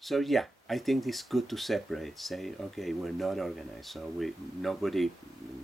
So yeah, I think it's good to separate. Say, okay, we're not organized, so we nobody,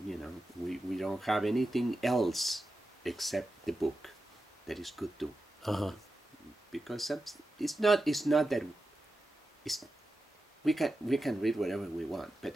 you know, we, we don't have anything else except the book. That is good too, Uh-huh. because it's not it's not that it's we can we can read whatever we want, but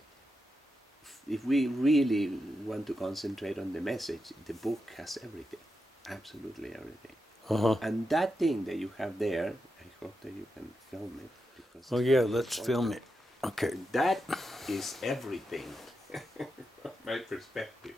if we really want to concentrate on the message, the book has everything, absolutely everything. Uh-huh. And that thing that you have there, I hope that you can film it. Because Oh yeah, let's film it. Okay. That is everything. My perspective.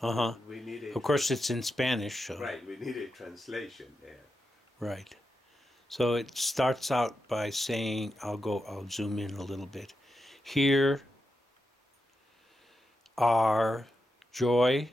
Uh-huh. We need a Of course it's in Spanish, so right. We need a translation there. Right. So it starts out by saying, I'll go, I'll zoom in a little bit. Here are joy,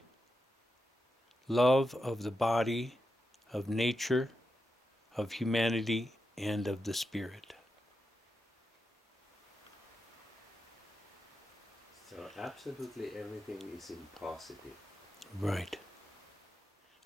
love of the body, of nature, of humanity, and of the spirit. So absolutely everything is in positive. Right.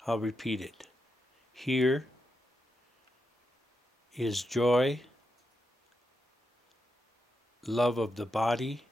I'll repeat it. Here is joy, love of the body,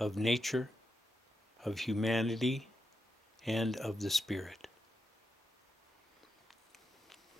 of nature, of humanity, and of the spirit.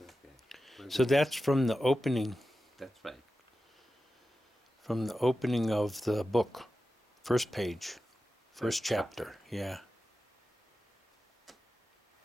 Okay. So that's from the opening that's right. from the opening of the book. First page. First chapter. Yeah.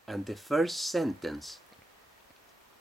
And the first sentence,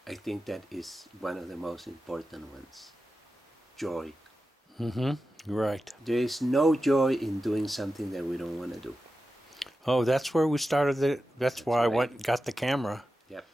I think that is one of the most important ones. Joy. Mm Mhm. Right. There is no joy in doing something that we don't want to do. Oh, that's where we started the that's, That's why I went got the camera Yep.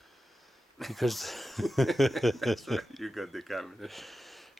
because That's right. You got the camera.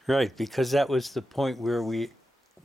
Right, because that was the point where we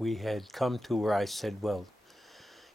we had come to where I said, well,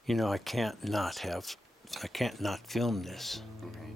you know, I can't not have I can't not film this. Okay.